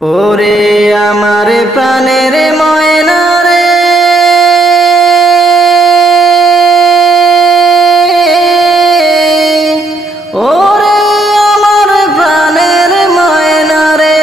ওরে আমার প্রাণের ময়না রে। ওরে আমার প্রাণের ময়না রে।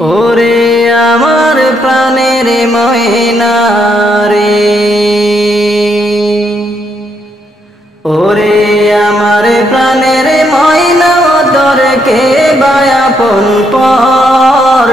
ওরে আমার প্রাণের ময়না রে। ওরে আমার প্রাণের দরকে বায়াপন পর?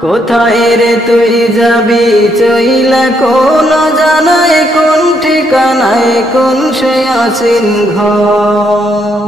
কোথায় রে তুই যাবি? চইলা কোন জানায়? কোন ঠিকানায়? কোন সে আসিন ঘর?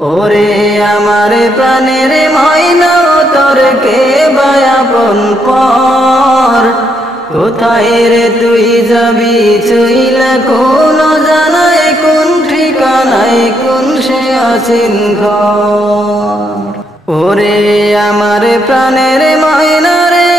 ওরে আমার প্রাণের ময়না তরকে বায়াপন পর? কোথায় রে তুই যাবি? চইলা কোন জানায়? কোন ঠিকানায় কোন আছেন ওরে আমার প্রাণের রে,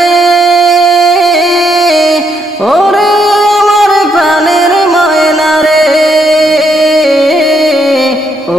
ওরে আমার প্রাণের ময়না রে,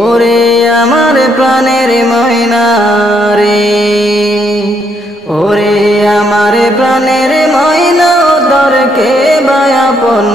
ওরে আমার প্রাণের ময়না রে, ওরে আমার প্রাণের ময়না দরকে বায়াপন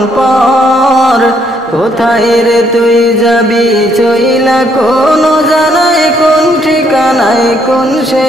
কোথায় রে তুই যাবি? চইলা কোন জানায় কোন ঠিকানায়, কোন সে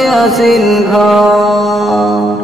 ঘর?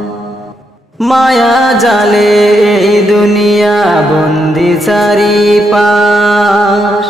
মায়া জালে এই দুনিয়া বন্দি চারি পাশ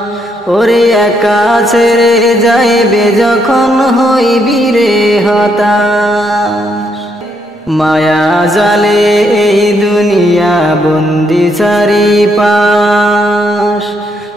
ওরে একা ছেড়ে যাইবে যখন হইবি রে হতাশ। মায়া জালে এই দুনিয়া বন্দি চারি পাশ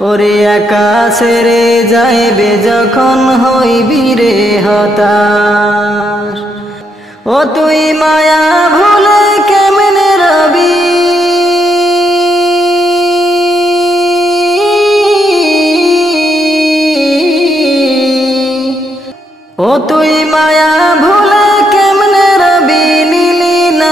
ওরে একা ছেড়ে যাইবে যখন হইবি রে হতাশ। ও তুই মায়া ভুলে কেমনে রবি?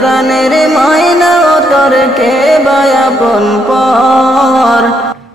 প্রাণের মায়না তোর কে বায়াপন পর?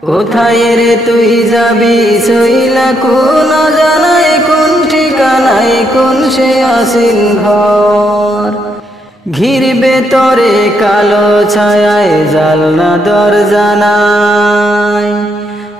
কোথায় রে তুই যাবি? শৈলা কোন জানায় কোন ঠিকানায় কোন সে আসিন ঘর? ঘিরবে তরে কালো ছায়ায় জালনা দরজানায়।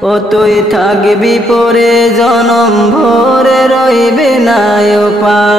ও তুই থাকবি পরে, জনম ভরে রইবে নাই পায়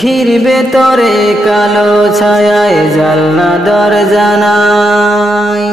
ঘিরবে তরে কালো ছায়ায় জালনা দরজানায়।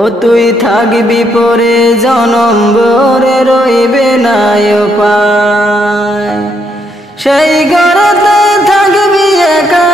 ও তুই থাকবি পরে জনম ভরে রইবে নাই পায় সেই ঘরতে থাকবি একা।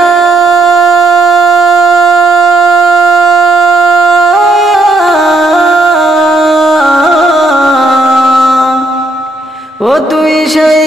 ও তুই সেই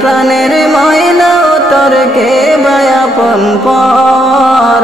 প্রাণের ময়না তোর কে বায়াপন পর।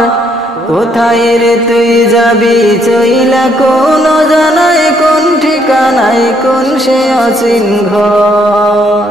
কোথায় রে তুই যাবি চইলা কোন জানায় কোন ঠিকানায় কোন সে অচিন ঘর?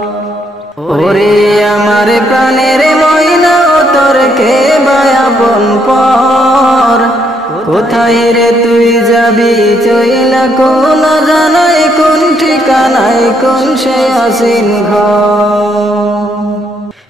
ওরে আমার প্রাণের ময়না তোর কে বায়াপন পর। কোথায় রে তুই যাবি? চইলা কোন জানায় কোন ঠিকানায় কোন সে আসিন ঘর?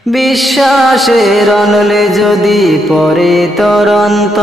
বিশ্বাসের অনলে যদি পরে তরন্ত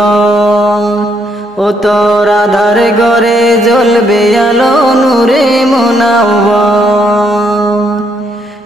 ও তোর আধার গড়ে জ্বলবে আলো নূরে মোনাও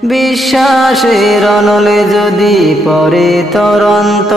বিশ্বাসের অনলে যদি পরে তরন্ত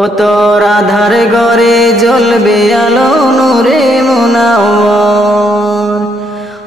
ও তোর আধার গড়ে জ্বলবে আলো নূরে মোনাও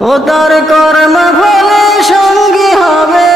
ও তোর কর্ম ফলে সঙ্গী হবে।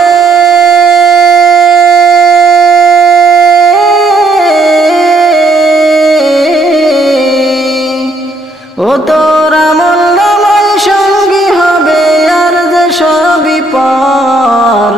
ও তোর আমল নামায় সঙ্গী হবে আর যে সবই পর।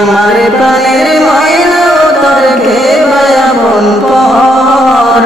আমার প্রাণের ময়না ও কোন পর।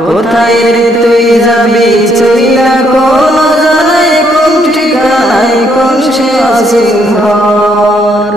কোথায় তুই যাবি চইলা কোন জানায় কোন ঠিকানায় কোন সে অসীম ঘর।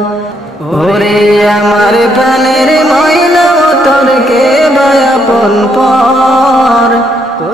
ওরে আমার প্রাণের ময়না তোর কে বায়াপন পর।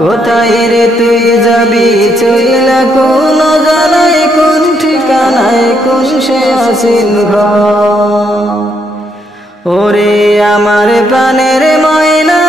কোথায় রে তুই যাবি চইলা কোন জানায় কোন ঠিকানায় কোন সে অসীম ওরে আমার প্রাণের ময়না